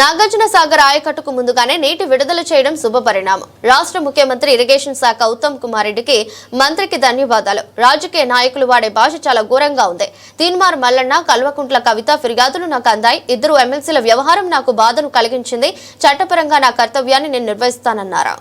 నాగార్జున సాగర్ ఆయకట్టుకు ముందుగానే నీటి విడుదల చేయడం శుభపరిణామం. రాష్ట్ర ముఖ్యమంత్రి ఇరిగేషన్ శాఖ ఉత్తమ్ కుమార్ రెడ్డికి మంత్రికి ధన్యవాదాలు. రాజకీయ నాయకులు వాడే భాష చాలా ఘోరంగా ఉంది. తీన్మార్ మల్లన్న కల్వకుంట్ల కవిత ఫిర్యాదులు నాకు అందాయి. ఇద్దరు ఎమ్మెల్సీల వ్యవహారం నాకు బాధను కలిగించింది. చట్టపరంగా నా కర్తవ్యాన్ని నేను నిర్వహిస్తానన్నారా?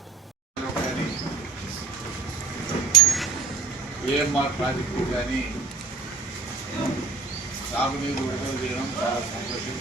ఏఎంఆర్ ప్రాజెక్టు కానీ సాగునీరు విడుదల చేయడం చాలా సంతోషం.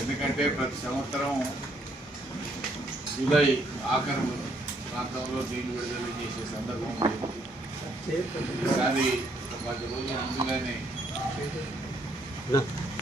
ఎందుకంటే ప్రతి సంవత్సరం జూలై ఆఖరు ప్రాంతంలో నీళ్ళు విడుదల చేసే సందర్భం ఉంది. ఈసారి పది రోజుల ముందుగానే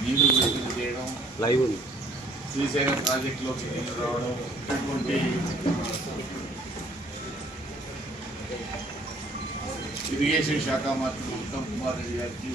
నీళ్ళు విడుదల చేయడం లైవ్ శ్రీశైలం ప్రాజెక్టులోకి నీళ్ళు రావడం ఇటువంటి ఇరిగేషన్ శాఖ మంత్రి ఉత్తమ్ కుమార్ రెడ్డి గారికి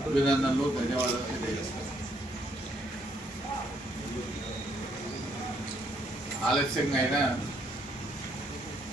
అభినందనలు ధన్యవాదాలు తెలియజేస్తాను. ఆలస్యంగా అయినా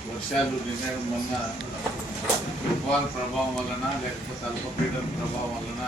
వర్షాలు నిన్న మొన్న తుఫాన్ ప్రభావం వలన లేకపోతే అల్పపీడన ప్రభావం వలన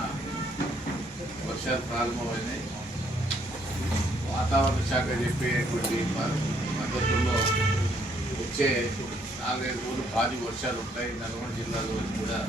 వర్షాలు ప్రారంభమైనాయి. వాతావరణ శాఖ చెప్పేటువంటి పద్ధతుల్లో వచ్చే నాలుగైదు రోజులు భారీ వర్షాలు ఉంటాయి. నల్గొండ జిల్లాలో అని కూడా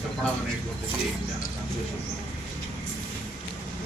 చెప్పడం అనేటువంటిది చాలా సంతోషం.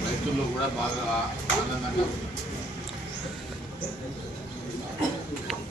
రైతుల్లో కూడా బాగా ఆనందంగా ఉంది.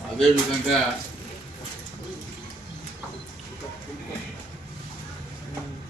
అదేవిధంగా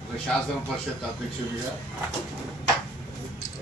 ఒక శాసన పరిషత్ అధ్యక్షుడిగా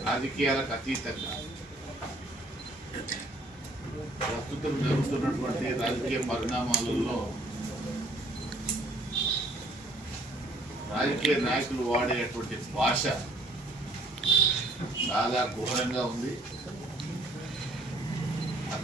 రాజకీయాలకు అతీతంగా ప్రస్తుతం జరుగుతున్నటువంటి రాజకీయ పరిణామాలలో రాజకీయ నాయకులు వాడేటువంటి భాష చాలా ఘోరంగా ఉంది.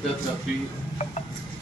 అర్థం తప్పి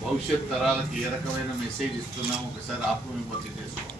భవిష్యత్ తరాలకు ఏ రకమైన మెసేజ్ ఇస్తున్నాము ఒకసారి ఆత్మవిమర్శ చేసుకోవాలి.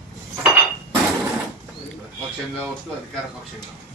ప్రతిపక్షం కావచ్చు అధికార పక్షం కావచ్చు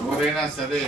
ఎవరైనా సరే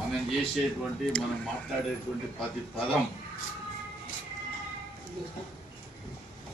మనం చేసేటువంటి మనం మాట్లాడేటువంటి ప్రతి పదం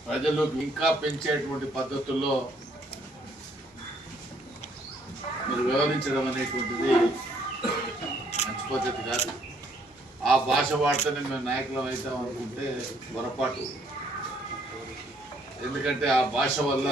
ప్రజలు ఇంకా పెంచేటువంటి పద్ధతుల్లో మీరు వివరించడం అనేటువంటిది మంచి పద్ధతి కాదు. ఆ భాష వాడితేనే మేము నాయకులం అవుతాం అనుకుంటే పొరపాటు. ఎందుకంటే ఆ భాష వల్ల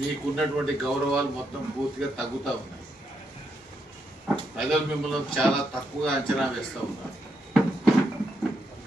మీకున్నటువంటి గౌరవాలు మొత్తం పూర్తిగా తగ్గుతూ ఉన్నాయి. ప్రజలు మిమ్మల్ని చాలా తక్కువగా అంచనా వేస్తూ ఉన్నారు.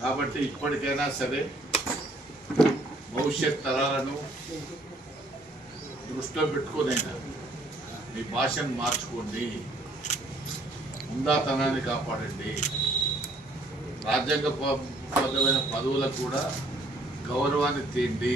కాబట్టి ఇప్పటికైనా సరే భవిష్యత్ తరాలను దృష్టిలో పెట్టుకోదైనా మీ భాషను మార్చుకోండి. ఉందాతనాన్ని కాపాడండి. రాజ్యాంగబద్ధమైన పదవులకు కూడా గౌరవాన్ని తీండి.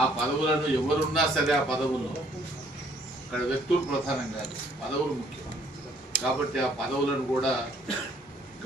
ఆ పదవులను ఎవరున్నా సరే ఆ పదవుల్లో అక్కడ వ్యక్తులు ప్రధానం కాదు పదవులు ముఖ్యం. కాబట్టి ఆ పదవులను కూడా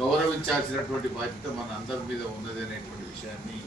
గౌరవించాల్సినటువంటి బాధ్యత మన అందరి మీద ఉన్నది అనేటువంటి విషయాన్ని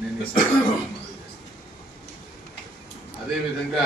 నేను ఈ సందర్భంగా అదేవిధంగా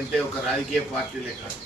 అంటే ఒక రాజకీయ పార్టీలే కాదు.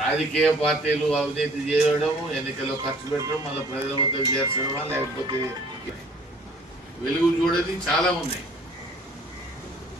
రాజకీయ పార్టీలు అవినీతి చేయడం ఎన్నికల్లో ఖర్చు పెట్టడం మళ్ళీ ప్రజల వద్దకు చేర్చడమా లేకపోతే వెలుగు చూడని చాలా ఉన్నాయి.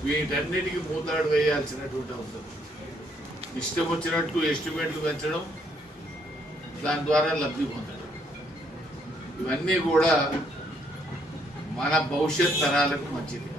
వీటన్నిటికీ మూతాడు వేయాల్సినటువంటి అవసరం. ఇష్టం వచ్చినట్టు ఎస్టిమేట్లు పెంచడం దాని ద్వారా లబ్ధి పొందడం. ఇవన్నీ కూడా మన భవిష్యత్ తరాలకు మంచిది.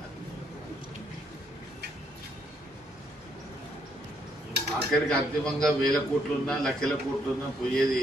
అక్కడికి అంతిమంగా వేల కోట్లున్నా లక్షల కోట్లున్నా పోయేది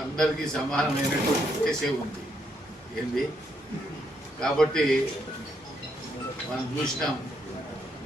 అందరికీ సమానమైనటువంటి కేసే ఉంది. ఏంది? కాబట్టి మనం చూసినాం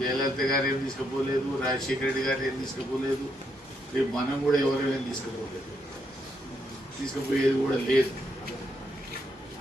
జయలలిత గారు ఏం తీసుకుపోలేదు రాజశేఖర రెడ్డి గారు ఏం తీసుకుపోలేదు రేపు మనం కూడా ఎవరు తీసుకుపోలేదు. తీసుకుపోయేది కూడా లేదు.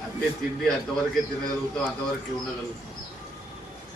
అంతే తిండి అంతవరకే తినగలుగుతాం అంతవరకే ఉండగలుగుతాం.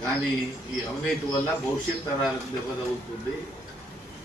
కానీ ఈ అవినీతి వల్ల భవిష్యత్ తరాలకు దెబ్బతగుతుంది.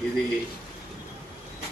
ఇది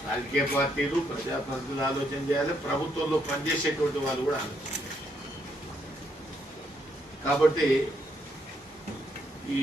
రాజకీయ పార్టీలు ప్రజాప్రతినిధులు ఆలోచన చేయాలి. ప్రభుత్వంలో పనిచేసేటువంటి వాళ్ళు కూడా ఆలోచన కాబట్టి ఈ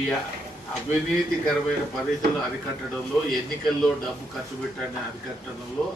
అవినీతికరమైన పరిధులు అరికట్టడంలో ఎన్నికల్లో డబ్బు ఖర్చు పెట్టడాన్ని అరికట్టడంలో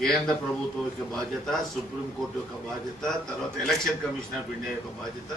కేంద్ర ప్రభుత్వం యొక్క బాధ్యత సుప్రీంకోర్టు యొక్క బాధ్యత తర్వాత ఎలక్షన్ కమిషన్ ఆఫ్ ఇండియా యొక్క బాధ్యత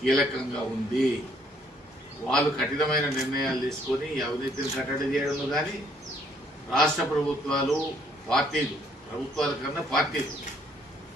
కీలకంగా ఉంది. వాళ్ళు కఠినమైన నిర్ణయాలు తీసుకొని అవినీతిని కట్టడి చేయడంలో కానీ రాష్ట్ర ప్రభుత్వాలు పార్టీలు ప్రభుత్వాల కన్నా పార్టీలు.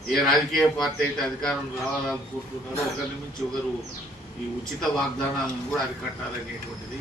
ఏ రాజకీయ పార్టీ అయితే అధికారం రావాలనుకుంటున్నారో ఒకరి నుంచి ఒకరు ఈ ఉచిత వాగ్దానాలను కూడా అరికట్టాలనేటువంటిది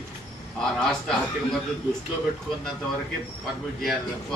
ఆ రాష్ట్ర ఆర్థిక పరిస్థితి దృష్టిలో పెట్టుకున్నంత వరకే పర్మిట్ చేయాలి తప్ప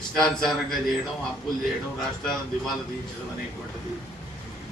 ఇష్టానుసారంగా చేయడం అప్పులు చేయడం రాష్ట్రాలను దివాలా తీయించడం అనేటువంటిది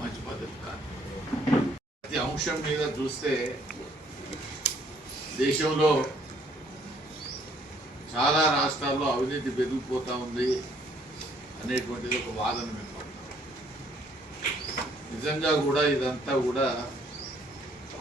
మంచి పద్ధతి కాదు. ప్రతి అంశం మీద చూస్తే దేశంలో చాలా రాష్ట్రాల్లో అవినీతి పెరిగిపోతూ ఉంది అనేటువంటిది ఒక వాదన మేము నిజంగా కూడా ఇదంతా కూడా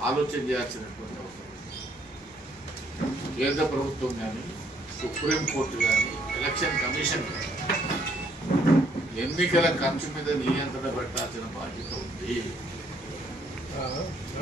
ఆలోచన చేయాల్సినటువంటి అవసరం కేంద్ర ప్రభుత్వం కానీ సుప్రీంకోర్టు కానీ ఎలక్షన్ కమిషన్ ఎన్నికల ఖర్చు మీద నియంత్రణ పెట్టాల్సిన బాధ్యత ఉంది.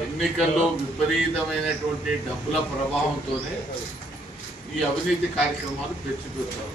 ఎన్నికల్లో విపరీతమైనటువంటి డబ్బుల ప్రభావంతోనే ఈ అవినీతి కార్యక్రమాలు పెంచుతూ ఉన్నాయి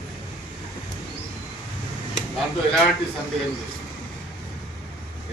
దాంట్లో ఎలాంటి సందేహం లేదు.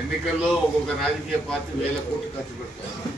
ఎన్నికల్లో ఒక్కొక్క రాజకీయ పార్టీ వేల కోట్లు ఖర్చు పెడతారు.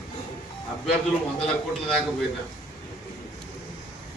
అభ్యర్థులు వందల కోట్ల దాకా పోయినారు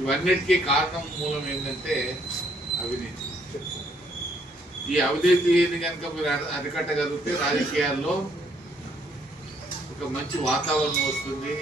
ఇవన్నిటికీ కారణం మూలం ఏంటంటే అవినీతి. ఈ అవినీతిని కనుక మీరు అరికట్టగలిగితే రాజకీయాల్లో ఒక మంచి వాతావరణం వస్తుంది.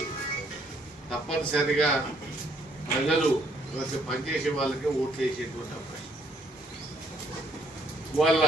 తప్పనిసరిగా ప్రజలు లేకపోతే పనిచేసే వాళ్ళకే ఓట్లు వేసేటువంటి అవకాశం. వాళ్ళ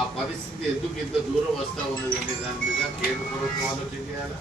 ఆ పరిస్థితి ఎందుకు ఇంత దూరం వస్తా ఉన్నది అనే దాని మీద కేంద్ర ప్రభుత్వం ఆలోచన చేయాలి?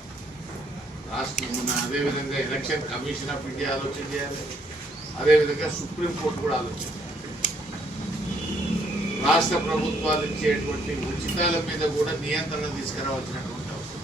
రాష్ట్రం మన అదేవిధంగా ఎలక్షన్ కమిషన్ ఆఫ్ ఇండియా ఆలోచన చేయాలి? అదేవిధంగా సుప్రీంకోర్టు కూడా ఆలోచన రాష్ట్ర ప్రభుత్వాలు ఇచ్చేటువంటి ఉచితాల మీద కూడా నియంత్రణ తీసుకురావాల్సినటువంటి అవసరం.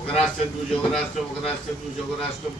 ఒక రాష్ట్రం చూసి ఒక రాష్ట్రం ఒక రాష్ట్రం చూసి ఒక రాష్ట్రం.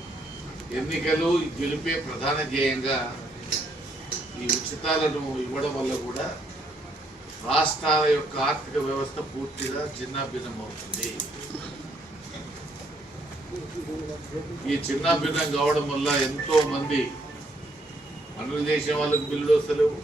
ఎన్నికలు గెలిపే ప్రధాన ధ్యేయంగా ఈ ఉచితాలను ఇవ్వడం వల్ల కూడా రాష్ట్రాల యొక్క ఆర్థిక వ్యవస్థ పూర్తిగా చిన్నాభిన్నం అవుతుంది ఈ చిన్నాభిన్నం కావడం వల్ల ఎంతో మంది పనులు చేసే వాళ్ళకి బిల్లులు వస్తలేవు.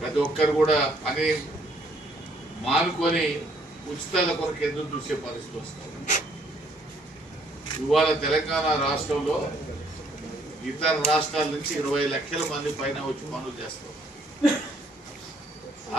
ప్రతి ఒక్కరు కూడా పని మానుకొని ఉచితాల కొరకు ఎదురు చూసే పరిస్థితి వస్తుంది ఇవాళ తెలంగాణ రాష్ట్రంలో ఇతర రాష్ట్రాల నుంచి ఇరవై లక్షల మంది పైన వచ్చి పనులు చేస్తాం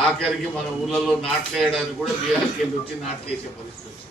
ఆఖరికి మన ఊళ్ళలో నాట్లేయడానికి కూడా బీఆర్కి వెళ్ళి వచ్చి నాట్లేసే పరిస్థితి వచ్చింది.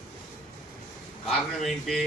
కారణం ఏంటి?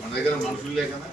మన దగ్గర మనుషులు లేకనా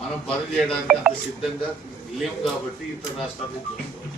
మనం పని చేయడానికి అంత సిద్ధంగా లేవు కాబట్టి ఇతర రాష్ట్రాల నుంచి వస్తాం.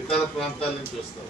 ఇతర ప్రాంతాల నుంచి వస్తాం.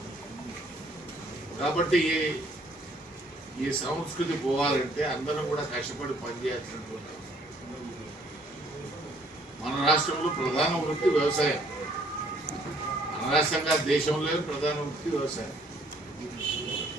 కాబట్టి ఈ- ఈ సంస్కృతి పోవాలంటే అందరం కూడా కష్టపడి పనిచేయాల్సినటువంటి అవసరం. మన రాష్ట్రంలో ప్రధాన వృత్తి వ్యవసాయం. మన రాష్ట్రంగా దేశంలో ప్రధాన వృత్తి వ్యవసాయం.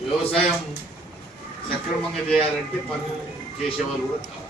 వ్యవసాయం సక్రమంగా చేయాలంటే పని చేసేవాళ్ళు కూడా కావాలి.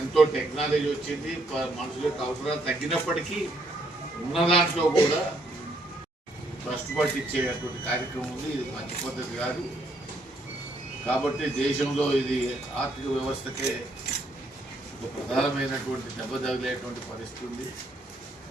ఎంతో టెక్నాలజీ వచ్చింది మనుషులకు అవసరం తగ్గినప్పటికీ ఉన్న దాంట్లో కూడా ట్రస్ట్ పట్టించేటువంటి కార్యక్రమం ఉంది. ఇది మంచి పద్ధతి కాదు. కాబట్టి దేశంలో ఇది ఆర్థిక వ్యవస్థకే ఒక ప్రధానమైనటువంటి దెబ్బ తగిలేటువంటి పరిస్థితి ఉంది.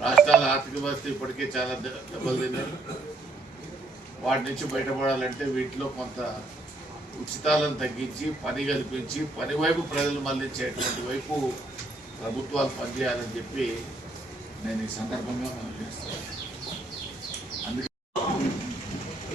రాష్ట్రాల ఆర్థిక వ్యవస్థ ఇప్పటికే చాలా దె- దెబ్బలు తిన్నాయి వాటి నుంచి బయటపడాలంటే వీటిలో కొంత ఉచితాలను తగ్గించి పని కల్పించి పని వైపు ప్రజలు మళ్ళించేటువంటి వైపు ప్రభుత్వాలు పనిచేయాలని చెప్పి నేను ఈ సందర్భంగా మనం చేస్తాను అందుకే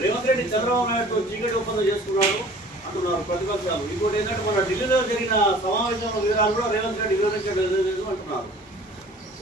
రేవంత్ రెడ్డి చంద్రబాబు నాయుడు చీకటి ఒప్పందం చేసుకున్నాడు అంటున్నారు ప్రతిపక్షాలు. ఇంకోటి ఏంటంటే మన ఢిల్లీలో జరిగిన వివరాలు కూడా రేవంత్ రెడ్డి వివరించడం లేదు అంటున్నారు.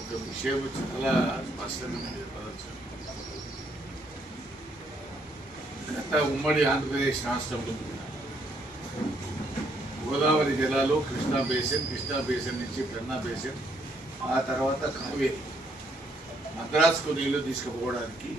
ఒక విషయం చాలా స్పష్టంగా చెప్పదలుచుకున్నాను. గత ఉమ్మడి ఆంధ్రప్రదేశ్ రాష్ట్రంలో గోదావరి జిల్లాలో కృష్ణా బేసిన్ కృష్ణా బేసిన్ నుంచి పెన్నా బేసిన్ ఆ తర్వాత కావేరి మద్రాసుకు నీళ్ళు తీసుకుపోవడానికి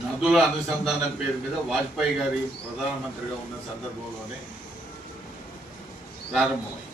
నదుల అనుసంధానం పేరు మీద వాజ్పేయి గారి ప్రధానమంత్రిగా ఉన్న సందర్భంలోనే ప్రారంభమైంది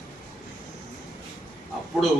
అప్పుడు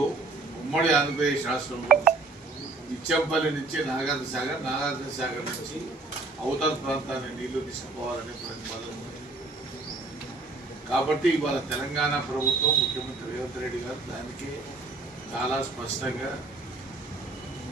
ఉమ్మడి ఆంధ్రప్రదేశ్ రాష్ట్రంలో ఇచ్చంపల్లి నుంచి నాగార్జున సాగర్ నాగార్జున సాగర్ నుంచి అవతల ప్రాంతాన్ని నీళ్ళు తీసుకుపోవాలనే ప్రతిపాదన ఉంది. కాబట్టి ఇవాళ తెలంగాణ ప్రభుత్వం ముఖ్యమంత్రి రేవంత్ రెడ్డి గారు దానికి చాలా స్పష్టంగా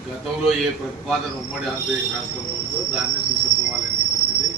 గతంలో ఏ ప్రతిపాదన ఉమ్మడి ఆంధ్రప్రదేశ్ రాష్ట్రంలో ఉందో దాన్ని తీసుకుపోవాలనేటువంటిది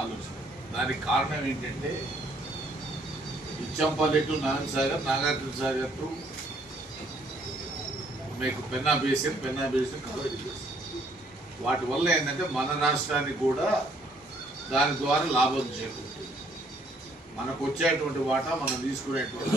ఆలోచన. దానికి కారణం ఏంటంటే ఇచ్చంపల్లి టు నారాయణ సాగర్ నాగార్జున సాగర్ టు మీకు Penna basin Penna basin Kaveri basin వాటి వల్ల ఏంటంటే మన రాష్ట్రానికి కూడా దాని ద్వారా లాభం చేకూరుతుంది. మనకు వచ్చేటువంటి వాటా మనం తీసుకునేటువంటి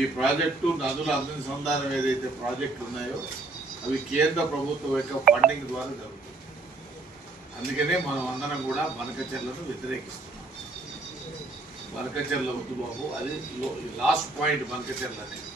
ఈ ప్రాజెక్టు నదుల అనుసంధానం ఏదైతే ప్రాజెక్టులు ఉన్నాయో అవి కేంద్ర ప్రభుత్వం యొక్క ఫండింగ్ ద్వారా జరుగుతుంది అందుకనే మనం అందరం కూడా బనకచర్లను వ్యతిరేకిస్తున్నాం. బనకచర్ల వద్దు బాబు అది లాస్ట్ పాయింట్ బనకచెర్ల అనేది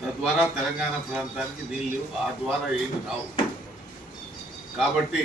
తద్వారా తెలంగాణ ప్రాంతానికి నీళ్ళు ఆ ద్వారా ఏమి రావు. కాబట్టి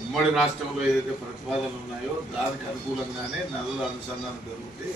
ఉమ్మడి రాష్ట్రంలో ఏదైతే ప్రతిపాదనలు ఉన్నాయో దానికి అనుకూలంగానే నదుల అనుసంధానం జరిగితే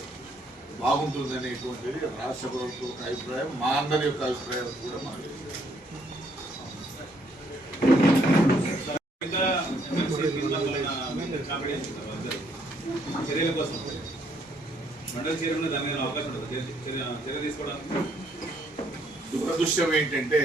బాగుంటుంది అనేటువంటిది రాష్ట్ర ప్రభుత్వం ఒక అభిప్రాయం మా అందరి యొక్క అభిప్రాయం కూడా అందరూ. చర్యల కోసం. మండల చైర్మన్ దాని మీద అవకాశం ఉంటుంది చర్య తీసుకోవడానికి? దురదృష్టం ఏంటంటే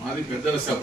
మాది పెద్దల సభ.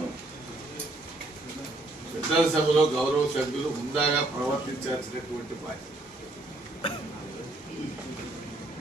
పెద్దల సభలో గౌరవ సభ్యులు హుందాగా ప్రవర్తించాల్సినటువంటి బాధ్యత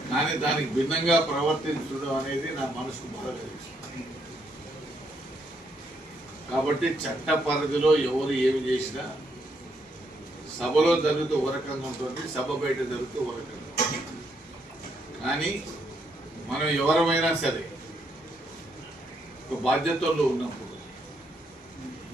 కానీ దానికి భిన్నంగా ప్రవర్తించడం అనేది నా మనసుకు బాధ కాబట్టి చట్ట పరిధిలో ఎవరు ఏమి చేసినా సభలో జరుగుతూ ఉరకంగా రకంగా ఉంటుంది సభ బయట జరుగుతూ ఉరకంగా రకంగా కానీ మనం ఎవరమైనా సరే ఒక బాధ్యతల్లో ఉన్నప్పుడు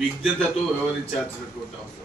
విజ్ఞతతో వ్యవహరించాల్సినటువంటి అవసరం.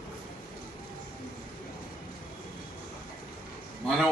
మనం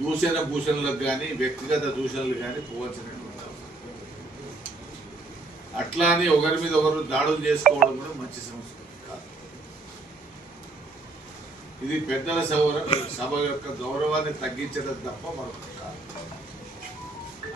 దూషణ భూషణలకు కానీ వ్యక్తిగత దూషణలు కానీ పోవాల్సినటువంటి అవసరం. అట్లానే ఒకరి మీద ఒకరు దాడులు చేసుకోవడం కూడా మంచి సంస్కృతి కాదు. ఇది పెద్దల సభ సభ యొక్క గౌరవాన్ని తగ్గించడం తప్ప మరొకటి కాదు.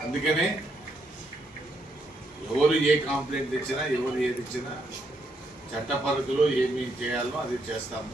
అందుకనే ఎవరు ఏ కంప్లైంట్ ఇచ్చినా ఎవరు ఏది ఇచ్చినా చట్ట పరిధిలో ఏమి చేయాలో అది చేస్తాము.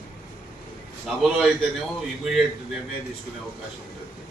సభలో అయితేనేమో ఇమీడియట్ నిర్ణయం తీసుకునే అవకాశం ఉంటుంది.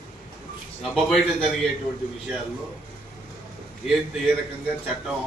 సభ బయట జరిగేటువంటి విషయాల్లో ఏ ఏ రకంగా చట్టం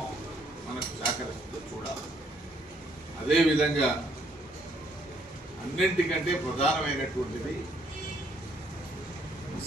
మనకు సహకరిస్తుందో చూడాలి. అదేవిధంగా అన్నింటికంటే ప్రధానమైనటువంటిది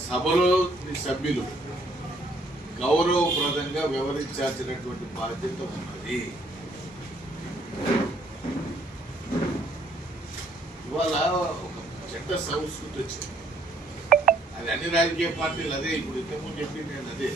సభలోని సభ్యులు గౌరవప్రదంగా వివరించాల్సినటువంటి బాధ్యత ఉన్నది. ఇవాళ ఒక చెడ్డ సంస్కృతి వచ్చింది. అది అన్ని రాజకీయ పార్టీలు అదే. ఇప్పుడు ఇంతకుముందు చెప్పింది నేను అదే.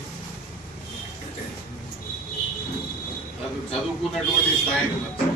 తను చదువుకున్నటువంటి స్థాయిని వచ్చి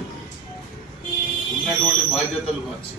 ఉన్నటువంటి బాధ్యతలు వచ్చి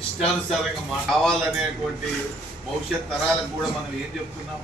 ఇష్టానుసారంగా మా కావాలనేటువంటి భవిష్యత్ తరాలకు కూడా మనం ఏం చెప్తున్నాం?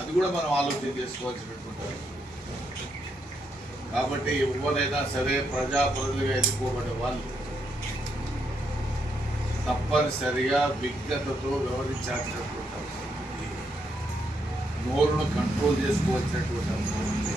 అది కూడా మనం ఆలోచన చేసుకోవాల్సినటువంటి అవసరం. కాబట్టి ఎవరైనా సరే ప్రజాప్రతినిధిగా ఎన్నుకోబడే వాళ్ళు తప్పనిసరిగా విజ్ఞతతో వ్యవహరించాల్సినటువంటి అవసరం ఉంది. నోరును కంట్రోల్ చేసుకోవాల్సినటువంటి అవసరం ఉంది.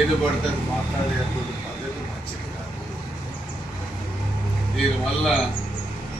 ఏది పడితే మాట్లాడేటువంటి పద్ధతి మంచిది కాదు. దీనివల్ల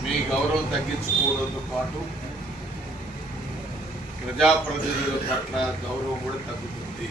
మీ గౌరవం తగ్గించుకోవడంతో పాటు ప్రజాప్రతినిధుల పట్ల గౌరవం కూడా తగ్గుతుంది.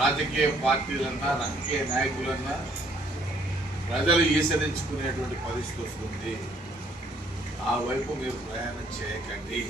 రాజకీయ పార్టీలన్నా రాజకీయ నాయకులన్నా ప్రజలు ఈసరించుకునేటువంటి పరిస్థితి వస్తుంది. ఆ వైపు మీరు ప్రయాణం చేయకండి.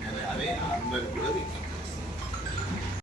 నేను అని అందరికీ కూడా